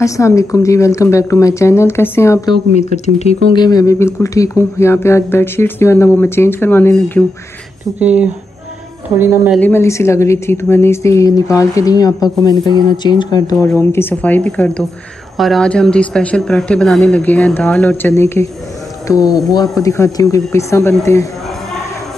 अस्सलाम वालेकुम जी welcome back to my channel कैसे हैं आप लोग? उम्मीद करती हूँ ठीक होंगे। मैं भी बिल्कुल ठीक हूँ। यहाँ पे आज बेड शीट्स जो है ना, वो मैं चेंज करवाने लगी हूँ। क्योंकि थोड़ी ना मैली मैली सी लग रही थी तो मैंने इसलिए ये निकाल के दी। आपा को मैंने कहा, ये ना चेंज कर दो और रूम की सफ़ाई भी कर दो। और आज हम जी स्पेशल पराठे बनाने लगे हैं, दाल और चने के। तो वो आपको दिखाती हूँ कि वो किस तरह बनते हैं।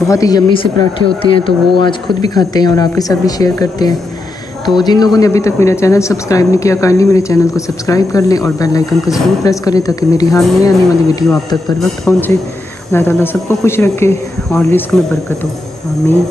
बहुत ही यम्मी से पराठे होते हैं तो वो आज खुद भी खाते हैं और आपके साथ भी शेयर करते हैं। तो जिन लोगों ने अभी तक मेरा चैनल सब्सक्राइब नहीं किया काइंडली मेरे चैनल को सब्सक्राइब कर लें और बेल आइकन को ज़रूर प्रेस करें ताकि मेरी हाल में आने वाली वीडियो आप तक पर वक्त पहुँचे। अल्लाह ताला सबको खुश रखे और रिस्क में बरकत हो। आमीन।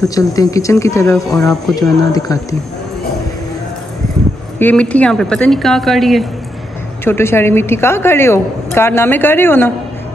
तो चलते हैं किचन की तरफ़ और आपको जो है ना दिखाती हूँ। ये मिट्टी यहाँ पे पता नहीं कहाँ कर रही है। छोटो शारे मिट्टी कहाँ कर रहे हो? कारनामे कर रहे हो ना?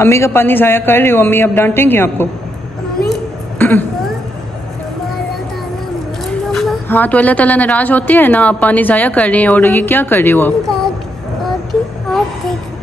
अम्मी का पानी ज़ाया कर रहे हो? अम्मी अब डांटेंगे आपको। हाँ तो अल्लाह ताला नाराज़ होते हैं ना आप पानी ज़ाया कर रहे हैं और ये क्या कर रहे हो आप?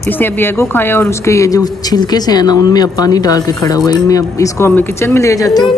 इसने अभी एगो खाया और उसके ये जो छिलके से है ना उनमें अब पानी डाल के खड़ा हुआ है। इनमें अब इसको हमें किचन में ले जाते हैं।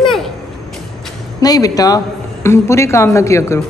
नहीं बेटा पूरे काम ना किया करो।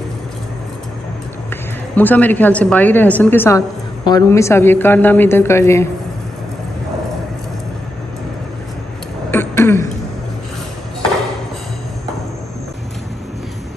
मूसा मेरे ख्याल से बाहर है हसन के साथ और उम्मी साहब ये कारनामे इधर कर रहे हैं।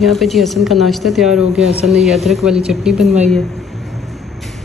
यहाँ पे जी हसन का नाश्ता तैयार हो गया। हसन ने ये अदरक वाली चटनी बनवाई है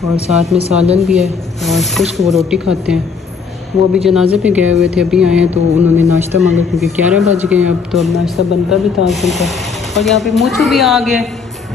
और साथ में सालन भी है और खुश्क वो रोटी खाते हैं। वो अभी जनाजे पे गए हुए थे, अभी आए हैं तो उन्होंने नाश्ता मांगा क्योंकि ग्यारह बज गए अब तो अब नाश्ता बनता भी था हसन का। और यहाँ पे मूसू भी आ गए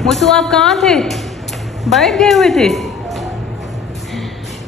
मूसू, आप कहाँ थे? बैठ गए हुए थे।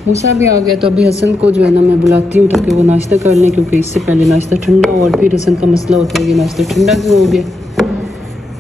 मूसा भी आ गया तो अभी हसन को जो है ना मैं बुलाती हूँ ताकि वो नाश्ता कर लें क्योंकि इससे पहले नाश्ता ठंडा और फिर हसन का मसला होता है कि नाश्ता ठंडा क्यों हो गया।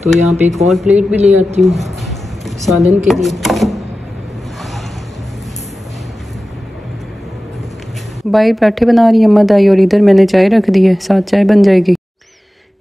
तो यहाँ पे एक और प्लेट भी ले आती हूँ, सालन के लिए। बाहर पराठे बना रही है, अम्मा दाई, और इधर मैंने चाय रख दी है, साथ चाय बन जाएगी।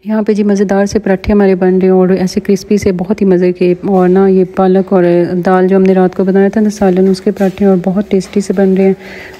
यहाँ पे जी मज़ेदार से पराठे हमारे बन रहे हैं और ऐसे क्रिस्पी से बहुत ही मज़े के और ना ये पालक और दाल जो हमने रात को बनाया था ना सालन, उसके पराठे और बहुत टेस्टी से बन रहे हैं।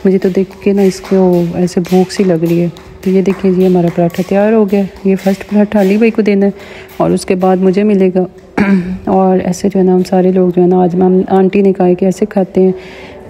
मुझे तो देख के ना इसको ऐसे भूख सी लग रही है। तो ये देखिए जी हमारा पराठा तैयार हो गया। ये फ़र्स्ट पराठा अली भाई को देना है और उसके बाद मुझे मिलेगा। और ऐसे जो है ना हम सारे लोग जो है ना आज मैम आंटी ने कहा कि ऐसे खाते हैं।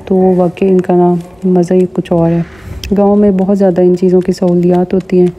तो वाकई इनका ना मज़ा ही कुछ और है। गाँव में बहुत ज़्यादा इन चीज़ों की सहूलियात होती हैं।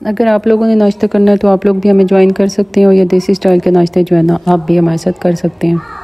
अगर आप लोगों ने नाश्ता करना है तो आप लोग भी हमें ज्वाइन कर सकते हैं और ये देसी स्टाइल के नाश्ते जो है ना, आप भी हमारे साथ कर सकते हैं।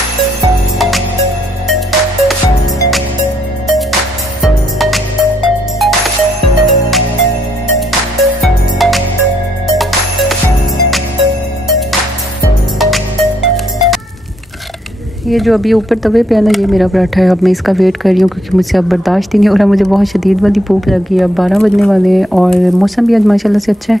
ये जो अभी ऊपर तवे पे है ना, ये मेरा पराठा है। अब मैं इसका वेट कर रही हूँ क्योंकि मुझसे अब बर्दाश्त ही नहीं हो रहा। मुझे बहुत शदीद वाली भूख लगी है। अब बारह बजने वाले हैं और मौसम भी आज माशाल्लाह से अच्छा है।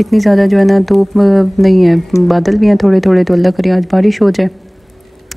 इतनी ज़्यादा जो है ना धूप नहीं है। बादल भी हैं थोड़े थोड़े तो अल्लाह करे आज बारिश हो जाए।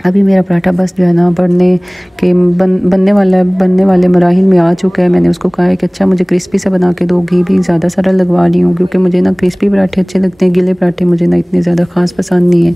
अभी मेरा पराठा बस जो है ना बनने के, बन, बनने वाला बनने वाले मराहल में आ चुका है। मैंने उसको कहा है कि अच्छा मुझे क्रिस्पी से बना के दो। घी भी ज़्यादा सारा लगवा रही हूँ, क्योंकि मुझे ना क्रिस्पी पराठे अच्छे लगते हैं। गिले पराठे मुझे ना इतने ज़्यादा ख़ास पसंद नहीं है।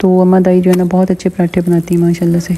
तो अम्मा दाई जो है ना बहुत अच्छे पराठे बनाती हैं माशाल्लाह से।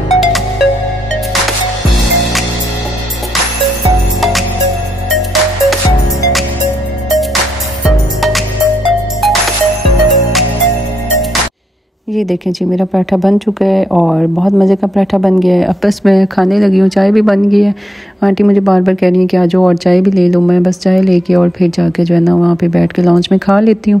ये देखें जी, मेरा पराठा बन चुका है और बहुत मज़े का पराठा बन गया है। अब बस मैं खाने लगी हूँ, चाय भी बन गई है। आंटी मुझे बार बार कह रही है कि आ जाओ और चाय भी ले लो, मैं बस चाय लेके और फिर जाके जो है ना वहाँ पे बैठ के लॉन्च में खा लेती हूँ।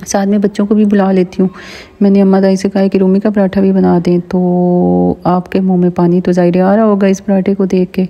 साथ में बच्चों को भी बुला लेती हूँ। मैंने अम्मा दाई से कहा है कि रूमी का पराठा भी बना दें तो आपके मुँह में पानी तो ज़ाहिर आ रहा होगा इस पराठे को देख के,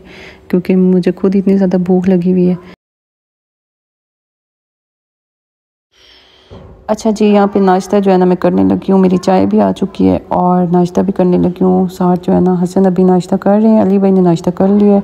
क्योंकि मुझे खुद इतनी ज़्यादा भूख लगी हुई है। अच्छा जी, यहाँ पे नाश्ता जो है ना मैं करने लगी हूँ, मेरी चाय भी आ चुकी है और नाश्ता भी करने लगी हूँ। साथ जो है ना हसन अभी नाश्ता कर रहे हैं, अली भाई ने नाश्ता कर लिया है।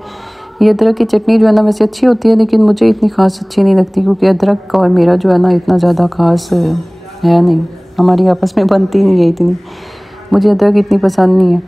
ये अदरक की चटनी जो है ना वैसे अच्छी होती है, लेकिन मुझे इतनी ख़ास अच्छी नहीं लगती क्योंकि अदरक और मेरा जो है ना इतना ज़्यादा ख़ास है नहीं। हमारी आपस में बनती नहीं है इतनी। मुझे अदरक इतनी पसंद नहीं है।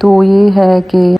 तो ये है कि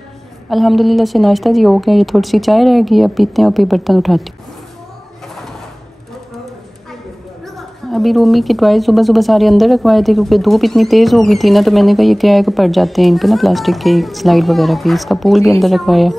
अल्हम्दुलिल्लाह से नाश्ता जी हो गया, ये थोड़ी सी चाय रहेगी अब पीते हैं और फिर बर्तन उठाती हूँ। अभी रोमी की टॉयज सुबह सुबह सारे अंदर रखवाए थे क्योंकि धूप इतनी तेज़ हो गई थी ना तो मैंने कहा, ये किराए को पड़ जाते हैं इन पर ना प्लास्टिक के स्लाइड वगैरह पे। इसका पूल भी अंदर रखवाया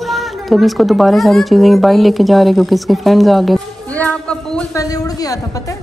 तो अभी इसको दोबारा सारी चीज़ें बाइक लेके जा रहे क्योंकि इसके फ्रेंड्स आ गए। ये आपका पूल पहले उड़ गया था, पता है?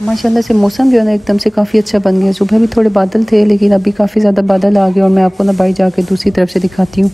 माशाल्लाह से मौसम जो है ना एकदम से काफ़ी अच्छा बन गया। सुबह भी थोड़े बादल थे, लेकिन अभी काफ़ी ज़्यादा बादल आ गए और मैं आपको ना बाई जाके दूसरी तरफ़ से दिखाती हूँ।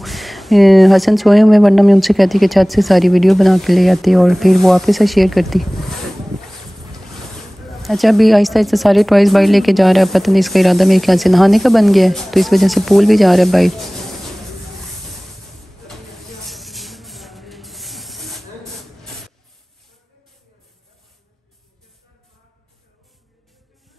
हसन सोए हुए वरना मैं उनसे कहती कि छत से सारी वीडियो बना के ले आती और फिर वो आपके साथ शेयर करती। अच्छा अभी आहिस्ता आहिस्ता सारे टॉयज़ बाइट लेके जा रहा है। पता नहीं इसका इरादा मेरे ख्याल से नहाने का बन गया है तो इस वजह से पूल भी जा रहा है बाइट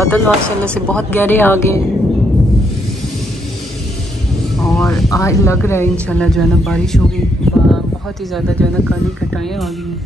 बादल माशाल्लाह से बहुत गहरे आ गए हैं। और आज लग रहा है इंशाल्लाह जो है ना बारिश होगी। बहुत ही ज़्यादा जो है ना काली कटाएँ आ गई हैं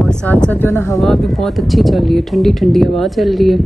और साथ साथ जो है ना हवा भी बहुत अच्छी चल रही है ठंडी ठंडी हवा चल रही है।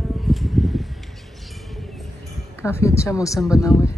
काफ़ी अच्छा मौसम बना हुआ है।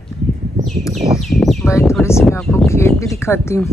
भाई थोड़े से मैं आपको खेत भी दिखाती हूँ।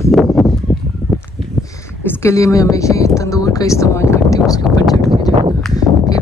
इसके लिए मैं हमेशा ये तंदूर का इस्तेमाल करती हूँ, उसके ऊपर चढ़ के जो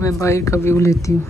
मैं बाहर का व्यू लेती हूँ।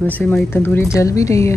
वैसे हमारी तंदूरी जल भी रही है।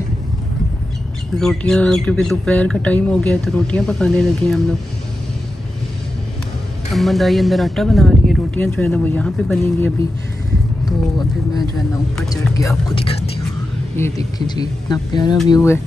रोटियाँ, क्योंकि दोपहर का टाइम हो गया है तो रोटियाँ पकाने लगे हैं हम लोग। अम्मा दाई अंदर आटा बना रही है, रोटियाँ जो है ना वो यहाँ पे बनेंगी अभी। तो अभी मैं जो है ना ऊपर चढ़ के आपको दिखाती हूँ। ये देखिए जी, इतना प्यारा व्यू है।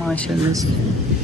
माशाल्लाह से।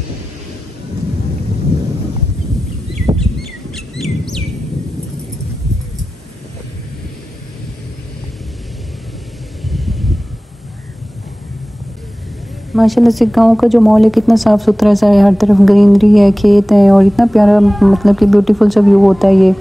माशाल्लाह से गाँव का जो माहौल है, कितना साफ़ सुथरा सा है, हर तरफ़ ग्रीनरी है, खेत है और इतना प्यारा मतलब कि ब्यूटीफुल सा व्यू होता है ये।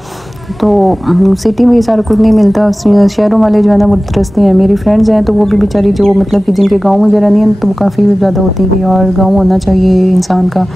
तो सिटी में ये सारा कुछ नहीं मिलता। शहरों वाले जो है ना, वो तरसते हैं। मेरी फ्रेंड्स हैं तो वो भी बेचारी जो मतलब कि जिनके गाँव वगैरह नहीं है तो वो काफ़ी ज़्यादा होती हैं और गाँव होना चाहिए इंसान का।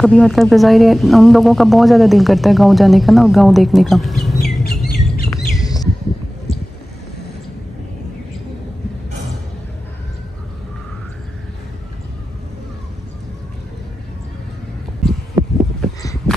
कभी मतलब ज़ाहिर है, उन लोगों का बहुत ज़्यादा दिल करता है गाँव जाने का ना, और गाँव देखने का।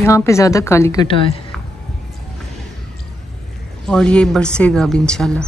यहाँ पे ज़्यादा काली कटा है। और ये बरसेगा अब इंशाल्लाह।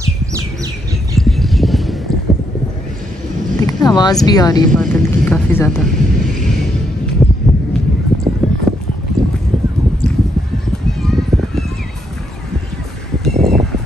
देखिए, आवाज़ भी आ रही है बादल की काफ़ी ज़्यादा।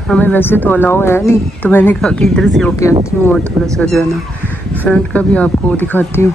हमें वैसे तो अलाउ है नहीं तो मैंने कहा कि इधर से होके आती हूँ और थोड़ा सा जो है ना, फ्रंट का भी आपको दिखाती हूँ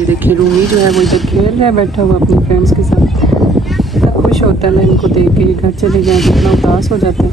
देखिए रूमी जो है वो इधर खेल रहा है, बैठा हुआ अपने फ्रेंड्स के साथ। इतना खुश होता है ना इनको देख के, घर चले जाए तो इतना उदास हो जाता है।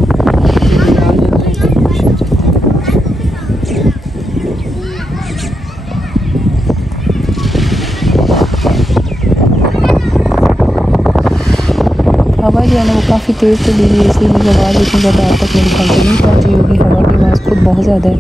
तो हवा जो है ना वो काफ़ी तेज़ चली हुई है, इसलिए मुझे आवाज़ इतनी ज़्यादा आप तक मेरे से नहीं पहुँची होगी, हवा की आवाज़ खुद बहुत ज़्यादा है।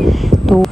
तो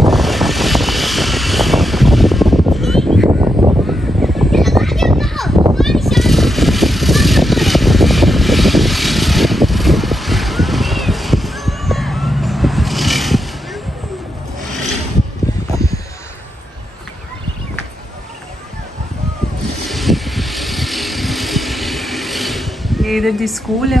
इधर जी स्कूल है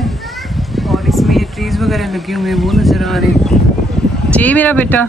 और इसमें ये ट्रीज़ वगैरह लगे हुए हैं, वो नज़र आ रहे हैं। जी मेरा बेटा,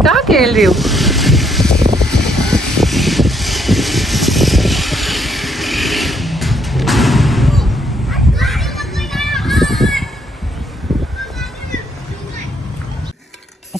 क्या खेल रहे हो?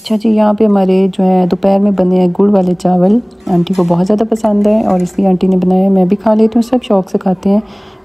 अच्छा जी, यहाँ पे हमारे जो है, दोपहर में बने हैं गुड़ वाले चावल। आंटी को बहुत ज़्यादा पसंद है और इसलिए आंटी ने बनाया मैं भी खा लेती हूँ, सब शौक से खाते हैं।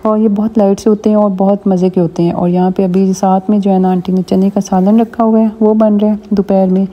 और ये बहुत लाइट से होते हैं और बहुत मज़े के होते हैं। और यहाँ पे अभी साथ में जो है ना, आंटी ने चने का सालन रखा हुआ है, वो बन रहा है दोपहर में।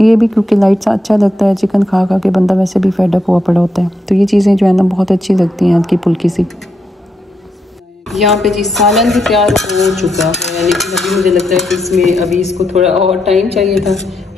ये भी क्योंकि लाइट सा अच्छा लगता है चिकन खा खा के बंदा वैसे भी फेडअप हुआ पड़ा होता है। तो ये चीज़ें जो है ना, बहुत अच्छी लगती हैं हल्की फुल्की सी। यहाँ पे जी सालन भी तैयार हो चुका है, लेकिन अभी मुझे लगता है कि इसमें अभी इसको थोड़ा और टाइम चाहिए था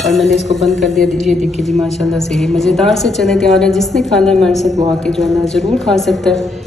और मैंने इसको बंद कर दिया। दीजिए, देखिए जी, माशाल्लाह से मज़ेदार से चने तैयार हैं। जिसने खाना है, हमारे साथ वो आके जो है ना ज़रूर खा सकता है।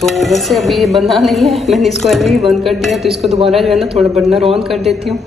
तो वैसे अभी ये बनना नहीं है, मैंने इसको अभी ही बंद कर दिया तो इसको दोबारा जो है ना थोड़ा बर्नर ऑन कर देती हूँ,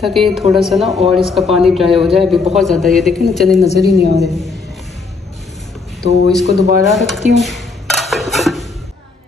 ताकि थोड़ा सा ना और इसका पानी ड्राई हो जाए। अभी बहुत ज़्यादा ये देखें ना, चने नज़र ही नहीं आ रहे। तो इसको दोबारा रखती हूँ।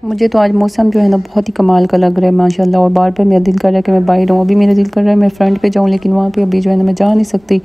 मुझे तो आज मौसम जो है ना बहुत ही कमाल का लग रहा है, माशाल्लाह। और बार बार मेरा दिल कर रहा है कि मैं बाहर रहूँ। अभी मेरा दिल कर रहा है मैं फ्रंट पे जाऊँ, लेकिन वहाँ पे अभी जो है ना मैं जा नहीं सकती,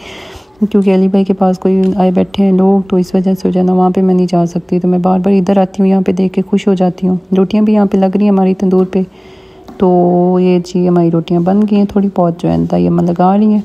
क्योंकि अली भाई के पास कोई आए बैठे हैं लोग तो इस वजह से जो है ना वहाँ पर मैं नहीं जा सकती। तो मैं बार बार इधर आती हूँ, यहाँ पर देख के खुश हो जाती हूँ। रोटियाँ भी यहाँ पर लग रही हैं हमारी तंदूर पर तो ये जी हमारी रोटियाँ बन गई हैं, थोड़ी बहुत जो है ना ये लगा रही हैं।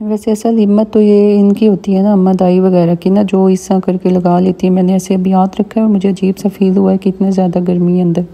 वैसे असल हिम्मत तो ये इनकी होती है ना अम्मा दाई वगैरह की ना, जो इसा करके लगा लेती है। मैंने ऐसे अभी हाथ रखा है और मुझे अजीब सा फील हुआ है कि इतना ज़्यादा गर्मी है अंदर।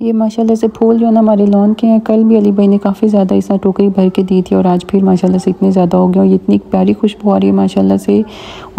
ये माशाल्लाह से फूल जो है ना हमारे लॉन के हैं। कल भी अली भाई ने काफ़ी ज़्यादा इस टोकरी भर के दी थी और आज फिर माशाल्लाह से इतने ज़्यादा हो गए और इतनी प्यारी खुशबू आ रही है माशाल्लाह से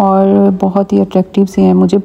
और बहुत ही अट्रैक्टिव से हैं। मुझे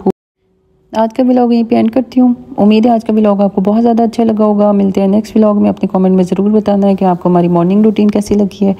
आज का व्लॉग यहीं पे एंड करती हूँ। उम्मीद है आज का व्लॉग आपको बहुत ज़्यादा अच्छा लगा होगा। मिलते हैं नेक्स्ट व्लॉग में। अपने कमेंट में ज़रूर बताना है कि आपको हमारी मॉर्निंग रूटीन कैसी लगी है।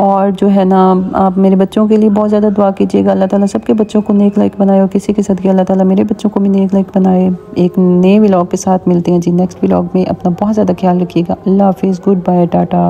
और जो है ना, आप मेरे बच्चों के लिए बहुत ज़्यादा दुआ कीजिएगा। अल्लाह ताला सबके बच्चों को नेक लाइक बनाए किसी के साथ अल्लाह ताला मेरे बच्चों को भी नेक लाइक बनाए। एक नए व्लॉग के साथ मिलते हैं जी। नेक्स्ट व्लॉग में अपना बहुत ज़्यादा ख्याल रखिएगा। अल्लाह हाफिज़। Good bye tata.